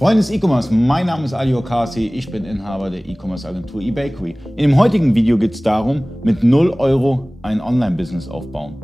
Freunde des E-Commerce, mein Name ist Ali Okasi, ich bin Inhaber der E-Commerce Agentur eBakery. In dem heutigen Video geht es darum, mit 0 Euro ein Online-Business aufbauen.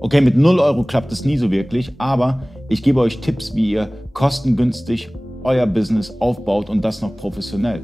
Okay, mit 0 Euro klappt es nie so wirklich, aber ich gebe euch Tipps, wie ihr kostengünstig euer Business aufbaut und das noch professionell.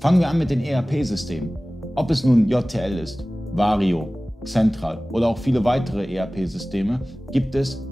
Fangen wir an mit den ERP-Systemen. Ob es nun JTL ist, Vario, Central oder auch viele weitere ERP-Systeme, gibt es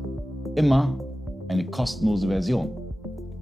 immer eine kostenlose Version.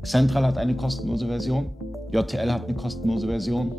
Central hat eine kostenlose Version, JTL hat eine kostenlose Version,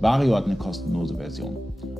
Vario hat eine kostenlose Version.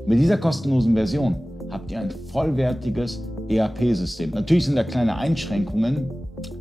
Mit dieser kostenlosen Version habt ihr ein vollwertiges ERP-System. Natürlich sind da kleine Einschränkungen,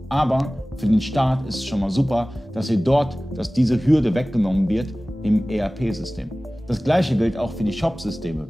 aber für den Start ist es schon mal super, dass ihr dort, dass diese Hürde weggenommen wird im ERP-System. Das gleiche gilt auch für die Shop-Systeme.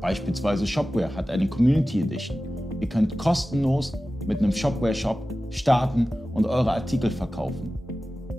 Beispielsweise Shopware hat eine Community Edition. Ihr könnt kostenlos mit einem Shopware-Shop starten und eure Artikel verkaufen.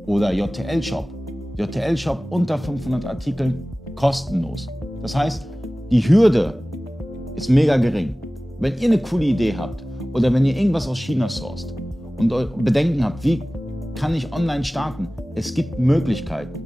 Oder JTL Shop. JTL Shop unter 500 Artikeln kostenlos. Das heißt, die Hürde ist mega gering. Wenn ihr eine coole Idee habt oder wenn ihr irgendwas aus China sourced und Bedenken habt, wie kann ich online starten? Es gibt Möglichkeiten.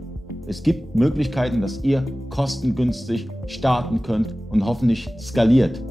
Es gibt Möglichkeiten, dass ihr kostengünstig starten könnt und hoffentlich skaliert.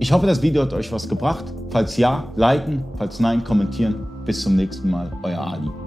Ich hoffe, das Video hat euch was gebracht. Falls ja, liken, falls nein, kommentieren. Bis zum nächsten Mal, euer Ali.